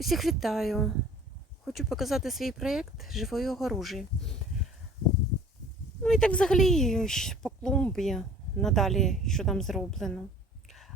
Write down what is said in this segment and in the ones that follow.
Усіх вітаю! Хочу показати свій проєкт живої огорожі. Ну і так взагалі по клумбі надалі, що там зроблено.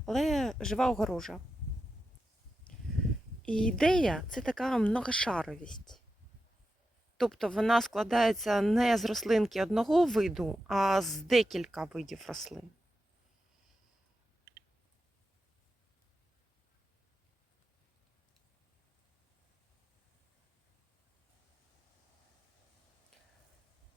Але жива огорожа. І ідея це така многошаровість. Тобто вона складається не з рослинки одного виду, а з декілька видів рослин.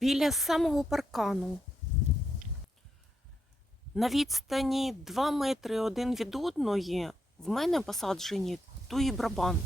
Біля самого паркану. На відстані 2 метри один від одної в мене посаджені туї брабант,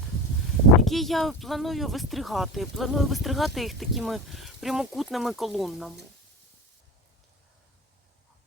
які я планую вистригати. Планую вистригати їх такими прямокутними колоннами.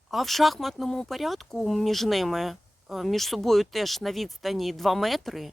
А в шахматному порядку між ними, е, між собою теж на відстані 2 метри,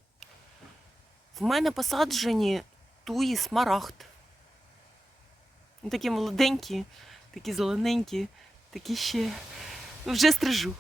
в мене посаджені туї смарагд. Такі молоденькі, такі зелененькі, такі ще ну, вже стрижу.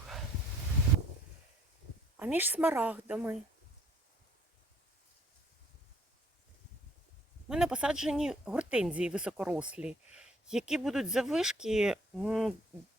А між смарагдами. У мене посаджені гортензії високорослі, які будуть завишки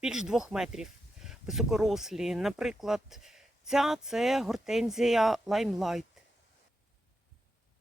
більш двох метрів високорослі. Наприклад, ця це гортензія Limelight.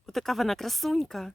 Отака вона красунька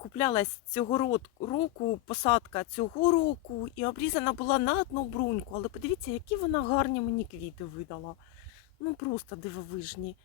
куплялась цього року, посадка цього року, і обрізана була на одну бруньку. Але подивіться, які вона гарні мені квіти видала. Ну просто дивовижні.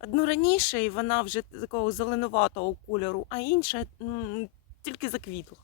Одну раніше, і вона вже такого зеленуватого кольору, а інша м, тільки заквітла.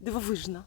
Дивовижна.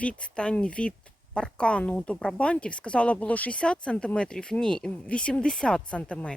Відстань від паркану до брабантів сказала було 60 см, ні, 80 см.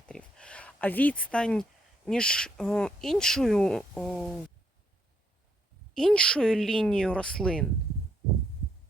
А відстань між е, іншою, о, іншою лінією рослин,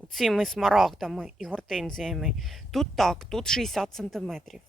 цими смарагдами і гортензіями, тут так, тут 60 сантиметрів.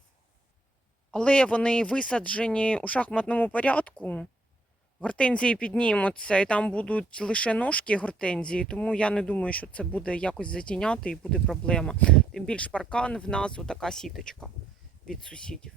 Але вони висаджені у шахматному порядку. Гортензії піднімуться, і там будуть лише ножки гортензії, тому я не думаю, що це буде якось затіняти і буде проблема. Тим більш паркан в нас така сіточка від сусідів.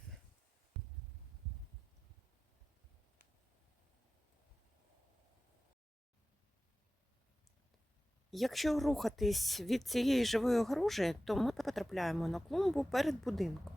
Якщо рухатись від цієї живої огорожі, то ми потрапляємо на клумбу перед будинком.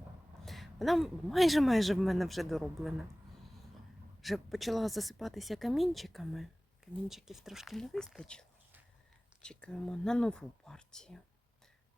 Вона майже майже в мене вже дороблена. Вже почала засипатися камінчиками. Камінчиків трошки не вистачило. Чекаємо на нову партію.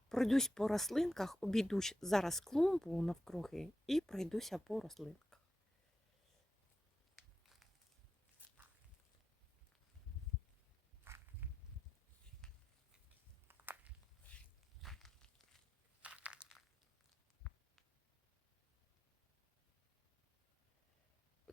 Пройдусь по рослинках, обійдусь зараз клумбу навкруги і пройдуся по рослинках.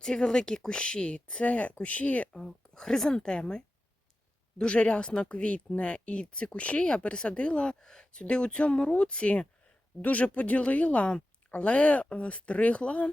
Ці великі кущі це кущі е, хризантеми, дуже рясно квітне. І ці кущі я пересадила сюди у цьому році, дуже поділила, але е, стригла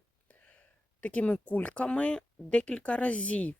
такими кульками декілька разів.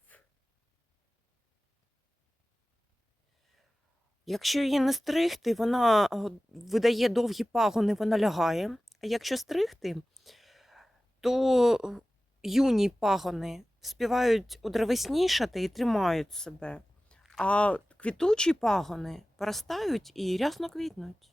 Якщо її не стригти, вона е, видає довгі пагони, вона лягає. А якщо стригти, то юні пагони співають удревеснішати і тримають себе, а квітучі пагони поростають і рясно квітнуть.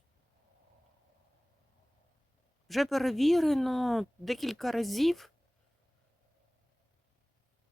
Вже перевірено декілька разів,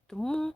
тому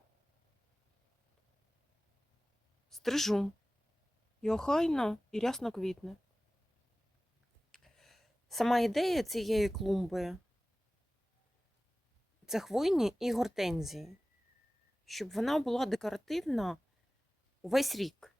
стрижу. І охайно і рясно квітне. Сама ідея цієї клумби це хвойні і гортензії, щоб вона була декоративна увесь рік.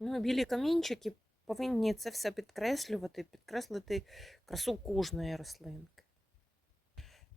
Ну, білі камінчики повинні це все підкреслювати, підкреслити красу кожної рослинки.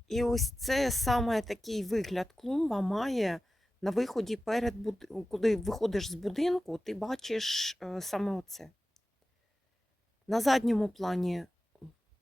І ось це саме такий вигляд клумба має на виході перед коли виходиш з будинку, ти бачиш е, саме оце. На задньому плані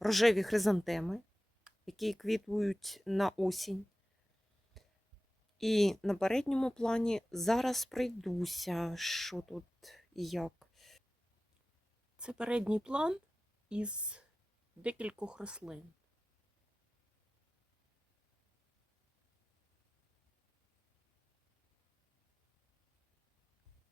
рожеві хризантеми, які квітують на осінь. І на передньому плані зараз пройдуся, що тут і як. Це передній план із декількох рослин.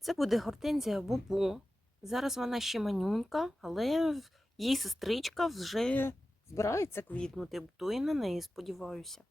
Це буде гортензія Бобо. Зараз вона ще манюнька, але її сестричка вже збирається квітнути, то і на неї сподіваюся.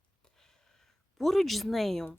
Поруч з нею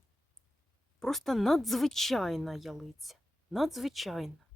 просто надзвичайна ялиця. Надзвичайна.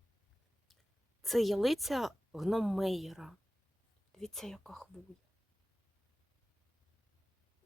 Це ялиця гном Мейєра. Дивіться, яка хвоя.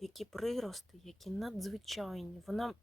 Які прирости, які надзвичайні. Вона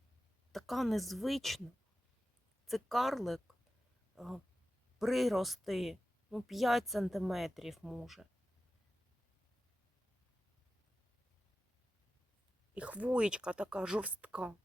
така незвична. Це карлик, прирости, ну, 5 сантиметрів може. І хвоєчка така жорстка.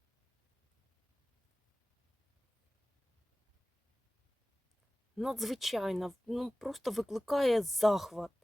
Надзвичайна, ну просто викликає захват.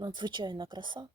Надзвичайна краса.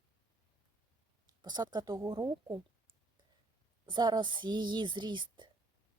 Посадка того року. Зараз її зріст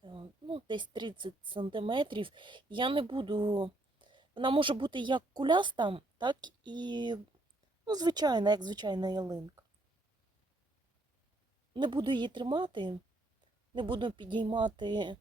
е, ну, десь 30 сантиметрів. Я не буду. Вона може бути як куляста, так і ну, звичайна, як звичайна ялинка. Не буду її тримати, не буду підіймати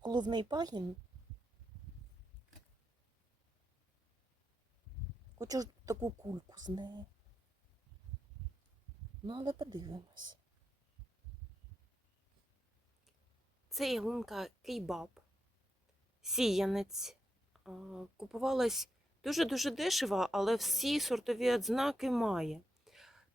головний пагін. Хочу ж таку кульку з неї. Ну, але подивимось. Це ялинка кейбаб. Сіянець. Купувалась дуже-дуже дешево, але всі сортові ознаки має.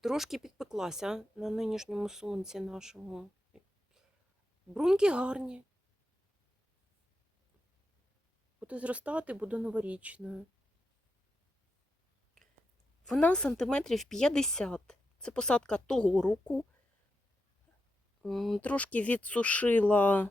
Трошки підпеклася на нинішньому сонці нашому. Бруньки гарні. Буде зростати, буде новорічною. Вона сантиметрів 50. Це посадка того року. Трошки відсушила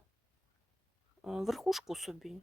верхушку собі,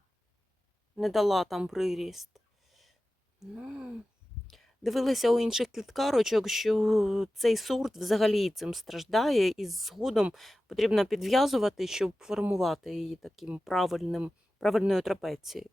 не дала там приріст. Ну, дивилася у інших квіткарочок, що цей сорт взагалі цим страждає, і згодом потрібно підв'язувати, щоб формувати її таким правильним, правильною трапецією.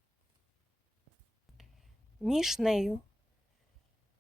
Між нею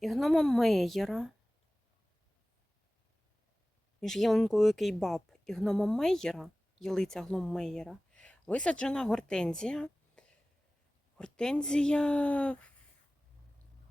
і гномом Мейєра, між ялинкою Кейбаб і гномом Мейєра, ялиця гном Мейєра, висаджена гортензія. Гортензія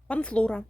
панфлора.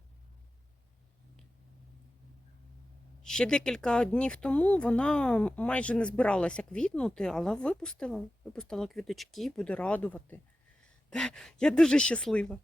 Ще декілька днів тому вона майже не збиралася квітнути, але випустила. Випустила квіточки, буде радувати. Я дуже щаслива,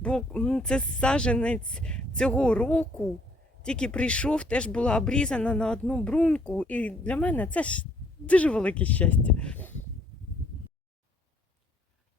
бо це саженець цього року. Тільки прийшов, теж була обрізана на одну бруньку, і для мене це ж дуже велике щастя.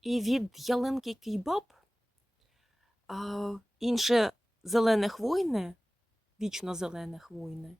І від ялинки кейбаб а, інше зелене хвойне, вічно зелене хвойне,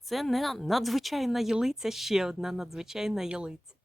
це не надзвичайна ялиця, ще одна надзвичайна ялиця.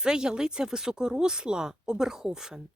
Це ялиця високоросла Оберхофен.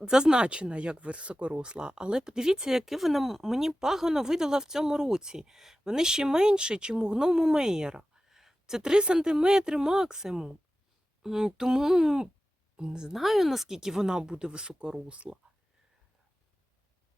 Зазначена як високоросла, але подивіться, яке вона мені пагано видала в цьому році. Вони ще менше, ніж у гному Мейєра. Це 3 см максимум. Тому не знаю, наскільки вона буде високоросла.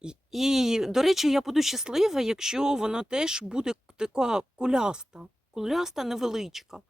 І, і, до речі, я буду щаслива, якщо вона теж буде така куляста, куляста невеличка.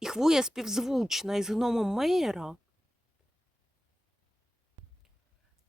І хвоя співзвучна із гномом Мейера.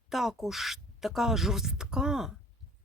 Також така жорстка,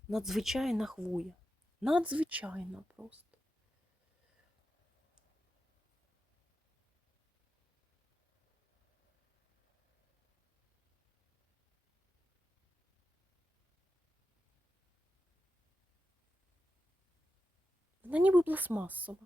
надзвичайна хвоя. Надзвичайна просто. Вона ніби пластмасова.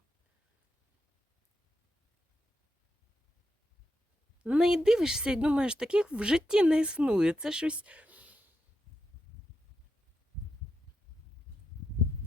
На неї дивишся і думаєш, таких в житті не існує. Це щось.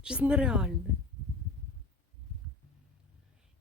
Щось нереальне.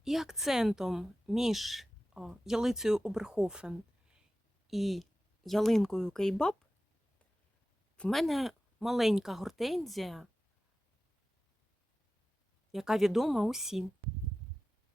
І акцентом між ялицею Оберхофен і ялинкою Кейбаб в мене маленька гортензія, яка відома усім.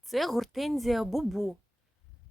Це гортензія Бобо,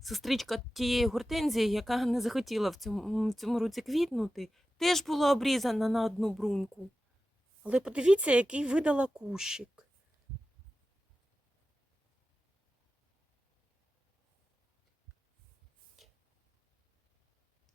сестричка тієї гортензії, яка не захотіла в цьому, в цьому році квітнути, теж була обрізана на одну бруньку. Але подивіться, який видала кущик.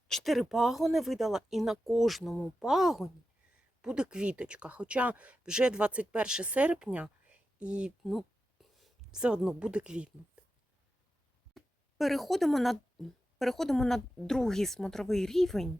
Чотири пагони видала, і на кожному пагоні буде квіточка. Хоча вже 21 серпня і ну, все одно буде квітнути. Переходимо на, переходимо на другий смотровий рівень.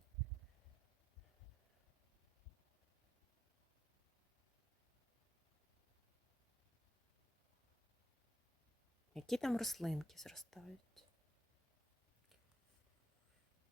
Які там рослинки зростають?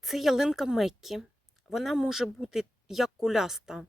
Це ялинка Меккі. Вона може бути як куляста.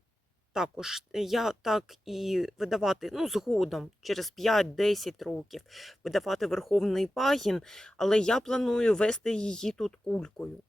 Також я так і видавати ну, згодом, через 5-10 років, видавати верховний пагін, але я планую вести її тут кулькою.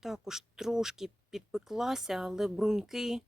Також трошки підпеклася, але бруньки,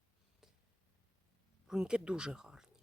бруньки дуже гарні.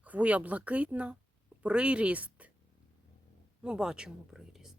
Хвоя блакитна, приріст. Ну, бачимо приріст.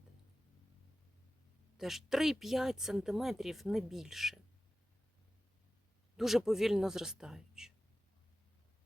Теж 3-5 сантиметрів, не більше. Дуже повільно зростаючи.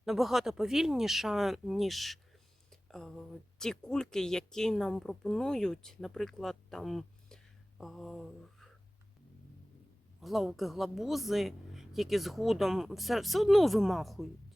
Набагато повільніша, ніж е, ті кульки, які нам пропонують, наприклад, там е, главки глабузи, які згодом все, все одно вимахують.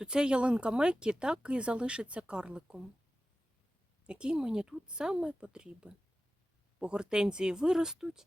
то ця ялинка Меккі так і залишиться карликом, який мені тут саме потрібен. Бо гортензії виростуть,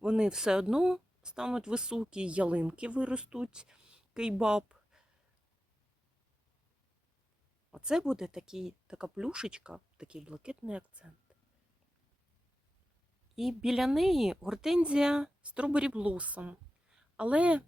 вони все одно стануть високі, ялинки виростуть, кейбаб. Оце буде такий, така плюшечка, такий блакитний акцент. І біля неї гортензія Strawberry Blossom. Але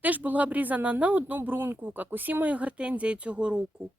теж була обрізана на одну бруньку, як усі мої гортензії цього року.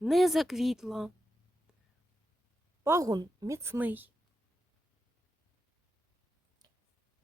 Не заквітла. Пагон міцний.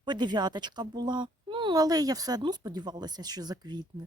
Подев'яточка була. Ну, але я все одно сподівалася, що заквітне.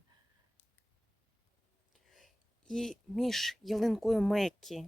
І між ялинкою Меккі,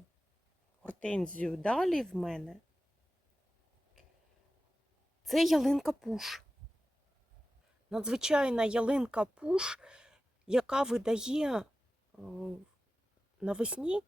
гортензією далі в мене. Це ялинка Пуш надзвичайна ялинка пуш, яка видає е, навесні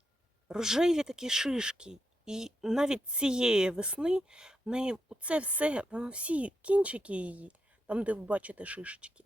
рожеві такі шишки. І навіть цієї весни в неї це все, всі кінчики її, там, де ви бачите шишечки,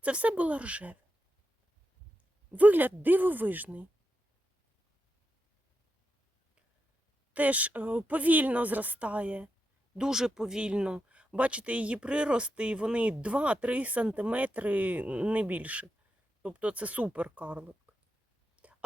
це все було рожеве. Вигляд дивовижний. Теж е, повільно зростає, дуже повільно. Бачите, її прирости, і вони 2-3 сантиметри не більше. Тобто це супер карлик.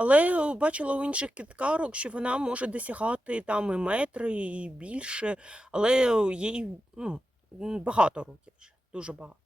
Але бачила у інших кіткарок, що вона може досягати там і метри, і більше, але їй ну, багато років вже, дуже багато.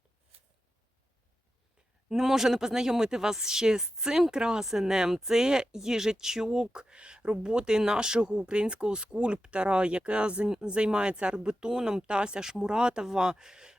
Не можу не познайомити вас ще з цим красенем. Це їжачок роботи нашого українського скульптора, яка займається арбетоном Тася Шмуратова.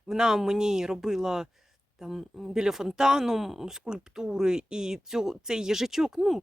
Вона мені робила там біля фонтану скульптури, і цього, цей їжачок, ну,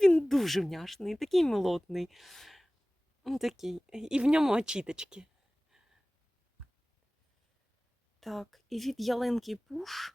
він дуже вняшний, такий милотний. Такий. І в ньому очіточки. Так, і від ялинки пуш.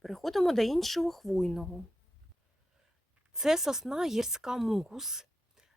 Переходимо до іншого хвойного. Це сосна гірська мугус.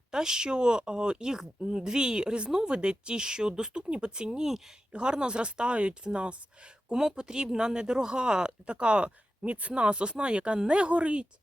Та, що їх дві різновиди, ті, що доступні по ціні і гарно зростають в нас. Кому потрібна недорога така міцна сосна, яка не горить,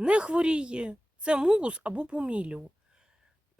не хворіє, це мугус або помілю.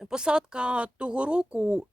Посадка того року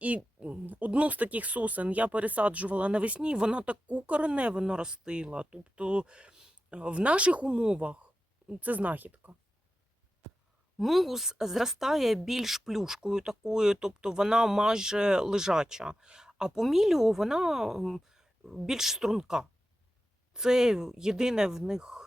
І одну з таких сосен я пересаджувала навесні, вона таку кореневу наростила. Тобто е, в наших умовах це знахідка. Мугус зростає більш плюшкою такою, тобто вона майже лежача, а поміліо вона більш струнка. Це єдине в них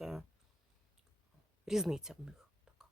таке різниця в них така.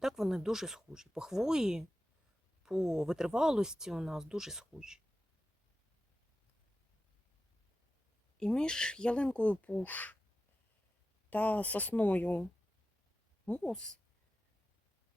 Так вони дуже схожі. По хвої, по витривалості у нас дуже схожі. І між ялинкою пуш та сосною мус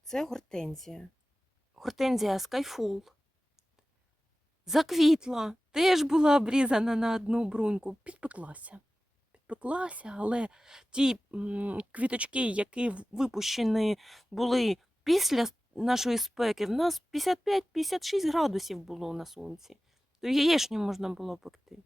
це гортензія. Гортензія Skyfall. Заквітла, теж була обрізана на одну бруньку, підпеклася. Підпеклася, але ті квіточки, які випущені були після нашої спеки, в нас 55-56 градусів було на сонці. То яєчню можна було пекти.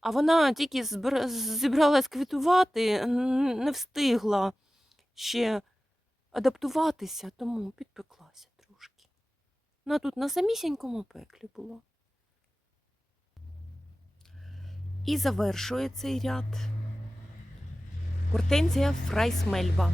А вона тільки зібралась квітувати, не встигла ще адаптуватися, тому підпеклася трошки. Вона тут на самісінькому пеклі була. І завершує цей ряд гортензія фрайсмельба.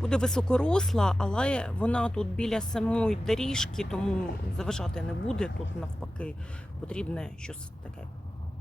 Буде високоросла, але вона тут біля самої доріжки, тому заважати не буде. Тут навпаки потрібне щось таке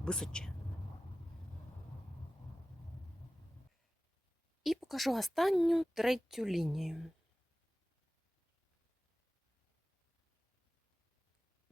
височенне. І покажу останню третю лінію.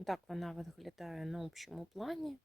Так вона виглядає на общому плані.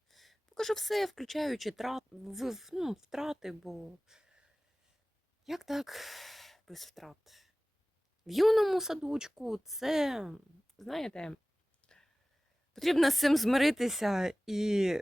Покажу все, включаючи трат, в- ну, втрати, бо як так без втрат? В юному садочку це, знаєте, потрібно з цим змиритися і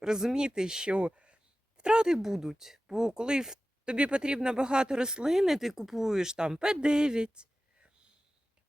розуміти, що втрати будуть. Бо коли тобі потрібно багато рослини, ти купуєш там П9,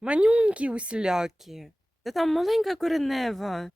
манюньки усілякі, та там маленька коренева.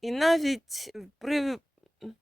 І навіть при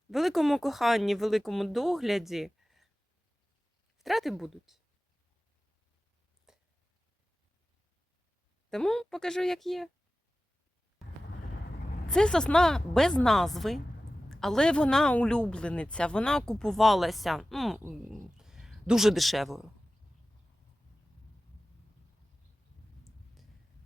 великому коханні, великому догляді втрати будуть. Тому покажу, як є. Це сосна без назви, але вона улюблениця. Вона купувалася ну, дуже дешевою.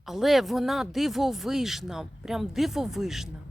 Але вона дивовижна, прям дивовижна.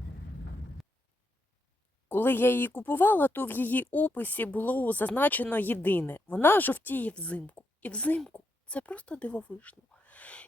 Коли я її купувала, то в її описі було зазначено єдине: вона жовтіє взимку. І взимку це просто дивовижно.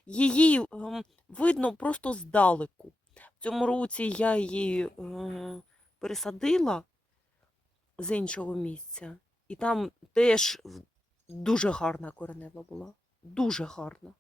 Її ем, видно просто здалеку. В цьому році я її е, пересадила з іншого місця, і там теж дуже гарна коренева була. Дуже гарна.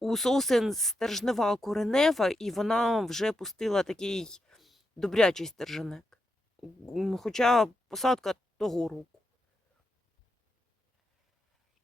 У сосен стержнева коренева, і вона вже пустила такий добрячий стерженек. Хоча посадка того року.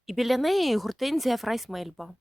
І біля неї гортензія фрайсмельба.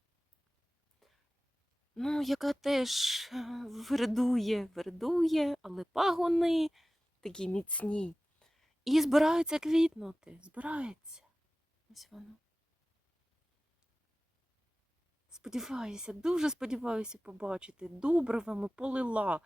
Ну, яка теж е, вередує, вередує, але пагони такі міцні. І збирається квітнути, збирається. Ось воно. Сподіваюся, дуже сподіваюся побачити. Добривами полила.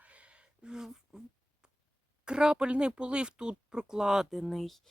Крапельний полив тут прокладений.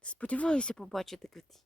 Сподіваюся побачити квітіння.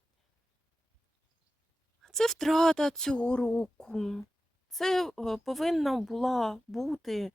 Це втрата цього року. Це е, повинна була бути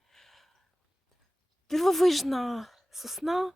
дивовижна сосна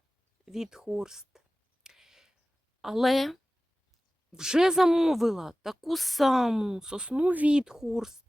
від Хорст. Але вже замовила таку саму сосну від Хорст,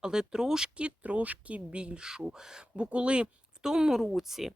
але трошки-трошки більшу. Бо коли в тому році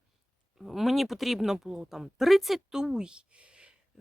мені потрібно було там 30 туй, е,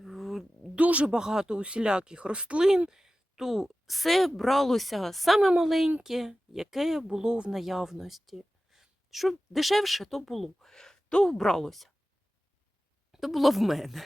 дуже багато усіляких рослин, то все бралося саме маленьке, яке було в наявності. Що дешевше, то було, то бралося. То було в мене.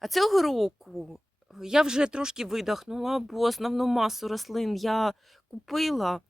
А цього року я вже трошки видихнула, бо основну масу рослин я купила.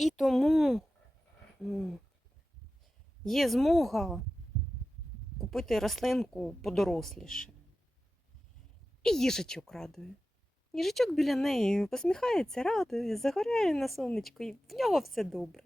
І тому є змога купити рослинку подоросліше. І їжачок радує. Їжачок біля неї посміхається, радує, загоряє на сонечко, і в нього все добре.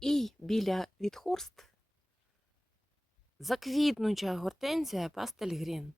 І біля відхорст заквітнуча гортензія пастель грін.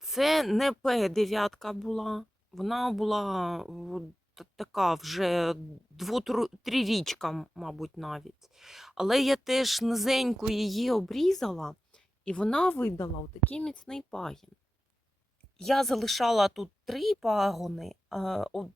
Це не П9 була, вона була от та- така вже двотрирічка, мабуть, навіть. Але я теж низенько її обрізала, і вона видала отакий міцний пагін. Я залишала тут три пагони,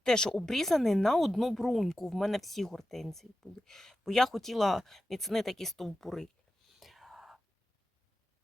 теж обрізані на одну бруньку. В мене всі гортензії були, бо я хотіла міцні такі стовбури.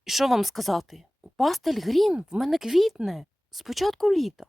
І що вам сказати? Пастель грін в мене квітне з початку літа.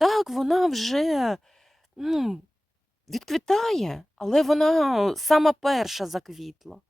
Так, вона вже ну, відквітає, але вона сама перша заквітла.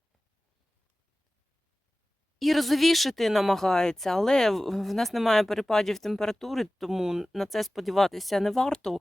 І розовішити намагається, але в нас немає перепадів температури, тому на це сподіватися не варто.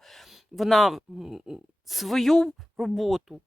Вона свою роботу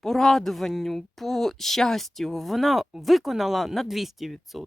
по радуванню, по щастю, вона виконала на 200%.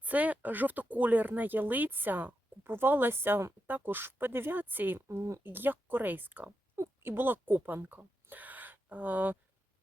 Це жовтоколірна ялиця, купувалася також в П9, як корейська, ну, і була копанка. Е,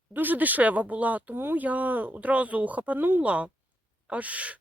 Дуже дешева була, тому я одразу хапанула аж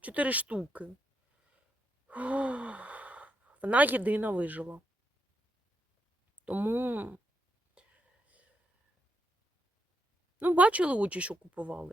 4 штуки. Вона єдина вижила. Тому, ну, бачили очі, що купували.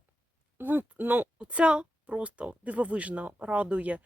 Ну, ну, ця просто дивовижна радує.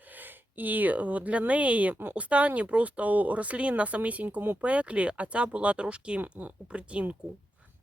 І е, для неї останні просто рослі на самісінькому пеклі, а ця була трошки у притінку.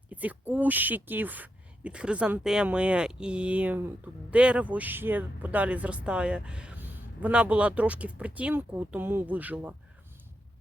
І цих кущиків від хризантеми, і тут дерево ще подалі зростає. Вона була трошки в притінку, тому вижила.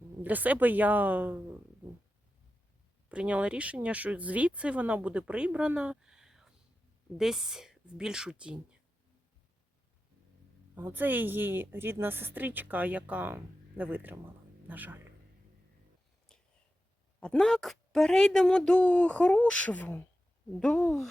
Для себе я прийняла рішення, що звідси вона буде прибрана десь в більшу тінь. Оце її рідна сестричка, яка не витримала, на жаль. Однак перейдемо до хорошого, до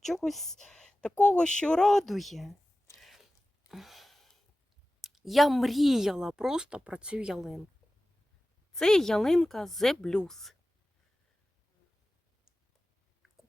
чогось такого, що радує. Я мріяла просто про цю ялинку. Це ялинка The Blues.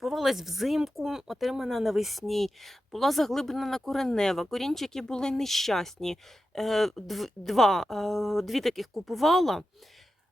Купувалась взимку, отримана навесні, була заглиблена коренева, корінчики були нещасні. Е, Два, е, дві таких купувала.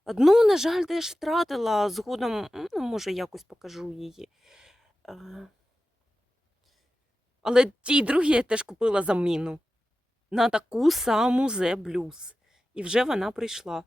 Одну, на жаль, теж втратила. Згодом, ну, може, якось покажу її. Е, Але тій другій я теж купила заміну на таку саму The Blues. І вже вона прийшла.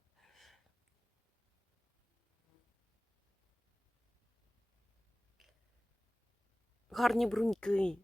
Гарні бруньки,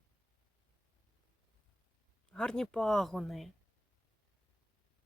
гарні пагони.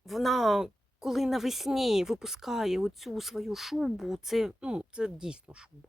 Вона, коли навесні випускає оцю свою шубу, це, ну, це дійсно шуба.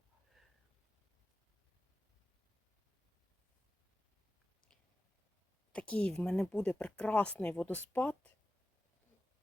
Такий в мене буде прекрасний водоспад,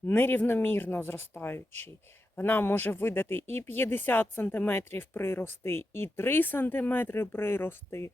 нерівномірно зростаючий. Вона може видати і 50 см прирости, і 3 см прирости.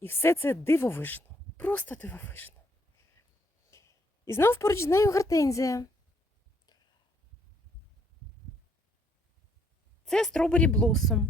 І все це дивовижно. Просто дивовижно. І знов поруч з нею гортензія. Це Strawberry Blossom.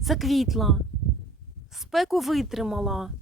Заквітла, спеку витримала.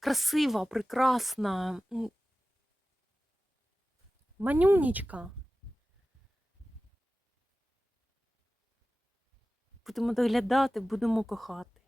Красива, прекрасна. Манюнічка. Будемо доглядати, будемо кохати.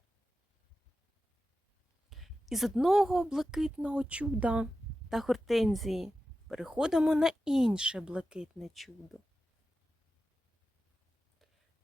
Із одного блакитного чуда та гортензії переходимо на інше блакитне чудо.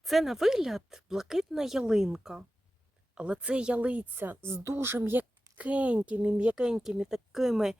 Це на вигляд блакитна ялинка, але це ялиця з дуже м'якенькими, м'якенькими такими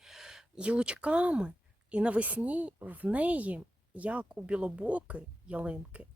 гілочками, і навесні в неї, як у білобоки ялинки,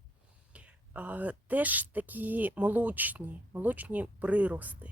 теж такі молочні, молочні прирости.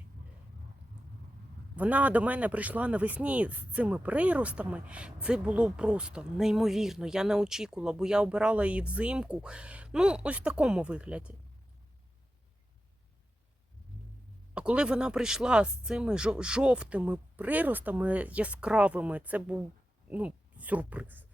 Вона до мене прийшла навесні з цими приростами. Це було просто неймовірно. Я не очікувала, бо я обирала її взимку. Ну, ось в такому вигляді. А коли вона прийшла з цими жовтими приростами яскравими, це був ну, сюрприз.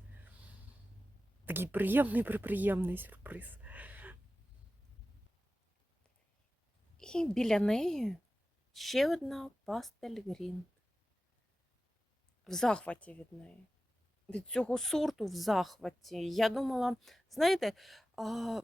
Такий приємний, приприємний сюрприз. І біля неї ще одна пастель грін. В захваті від неї. Від цього сорту в захваті. Я думала, знаєте, а,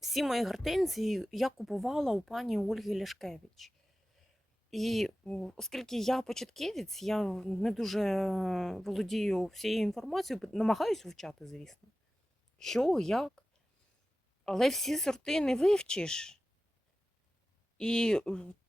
всі мої гортензії я купувала у пані Ольги Ляшкевич. І оскільки я початківець, я не дуже володію всією інформацією, намагаюся вивчати, звісно. Що, як. Але всі сорти не вивчиш. І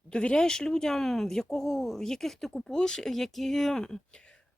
довіряєш людям, в, якого, в яких ти купуєш, які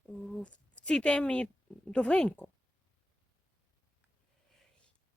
в цій темі довгенько.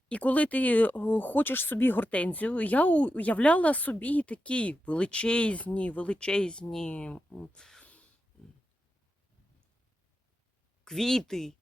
І коли ти хочеш собі гортензію, я уявляла собі такі величезні, величезні квіти.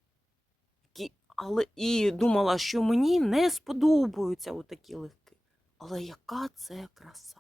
Але і думала, що мені не сподобаються отакі легкі. Але яка це краса?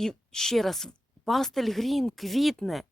І ще раз, пастель грін квітне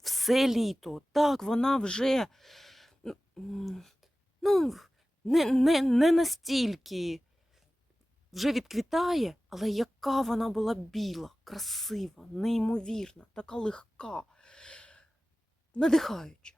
все літо. Так, вона вже ну, не, не, не настільки вже відквітає, але яка вона була біла, красива, неймовірна, така легка, надихаюча.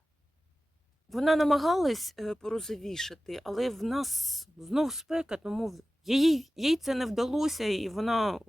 Вона намагалась е, порозовішати, але в нас знов спека, тому їй, їй це не вдалося, і вона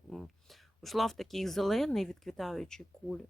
м, йшла в такий зелений відквітаючий колір.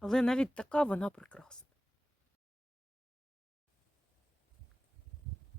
Але навіть така вона прекрасна.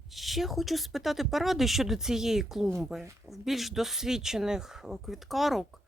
Ще хочу спитати поради щодо цієї клумби в більш досвідчених е, квіткарок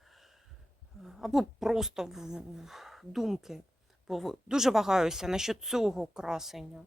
е, або просто в- думки. Бо дуже вагаюся насчет цього красення.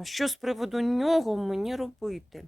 Е, Що з приводу нього мені робити?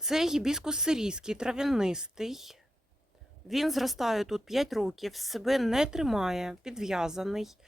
Це гібіскус сирійський, трав'янистий. Він зростає тут 5 років, себе не тримає, підв'язаний.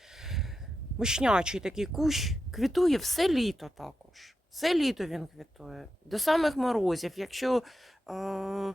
Мощнячий такий кущ, квітує все літо також. Все літо він квітує. До самих морозів. Якщо е,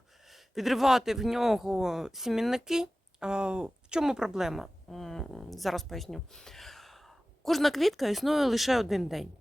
підривати в нього сімінники, е, в чому проблема? Зараз поясню. Кожна квітка існує лише один день.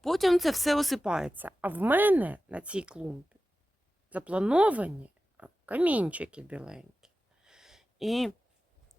Потім це все осипається. А в мене на цій клумбі заплановані камінчики біленькі. І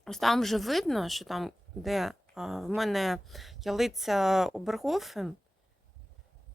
ось там вже видно, що там, де а, в мене ялиця Обергофен,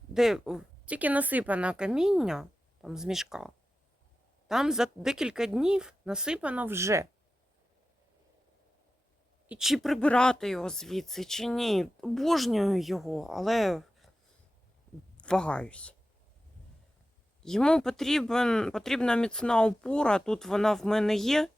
де тільки насипано каміння там, з мішка, там за декілька днів насипано вже. І чи прибирати його звідси, чи ні. Обожнюю його, але вагаюсь. Йому потрібен, потрібна міцна опора, тут вона в мене є.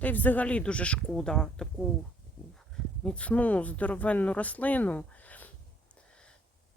Та й взагалі дуже шкода таку міцну, здоровенну рослину.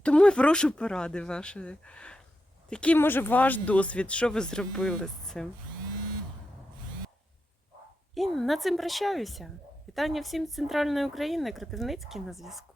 Тому я прошу поради вашої. Який може ваш досвід, що ви зробили з цим? І на цим прощаюся. Вітання всім з центральної України, Кропивницький на зв'язку.